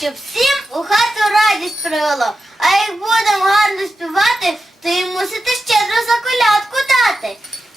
щоб всім у хату радість привело. А як будемо гарно співати, то й мусите щедро за колядку дати.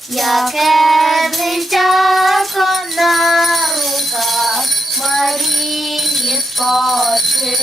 Яке дитятко на руках Марії спочиває,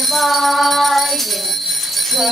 що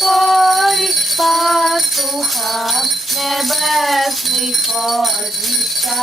полі пастуха небесний подвіщає.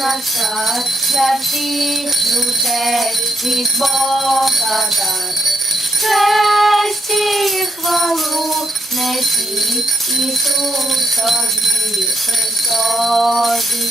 Цар, для всіх від Бога дар. Честь і хвалу несіть Ісусові Христові,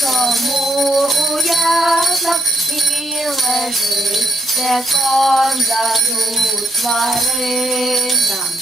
чому у яслах він лежить, де корм дають тваринам.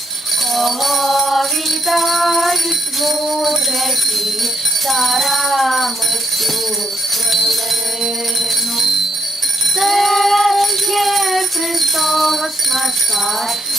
Кого вітають мудреці старами всю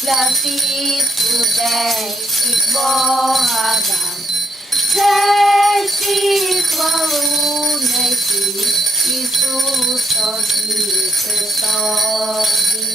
для всіх людей від Бога дан. Честь і хвалу Ісусові Христові.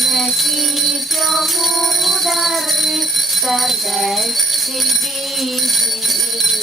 Несіть йому дари сердець і бідні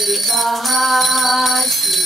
і багаті.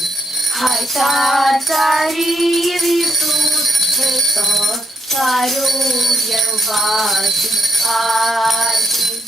Хай цар царів Ісус Христос царює вашій хаті.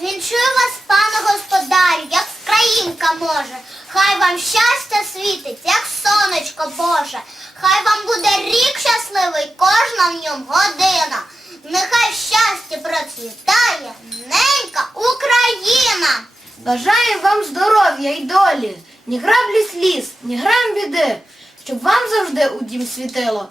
Віншую вас, пане господарю, як країнка може. Хай вам щастя світить, як сонечко Боже. Хай вам буде рік щасливий, кожна в ньому година. Нехай в щасті процвітає ненька Україна. Бажаю вам здоров'я й долі, ні граблі сліз, ні грам біди, щоб вам завжди у дім світило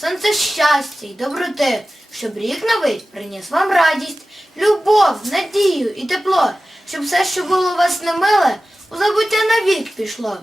сонце щастя й доброти, щоб рік новий приніс вам радість, любов, надію і тепло, щоб все, що було у вас немиле, у забуття навік пішло.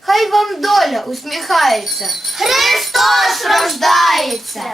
Хай вам доля усміхається, Христос рождається!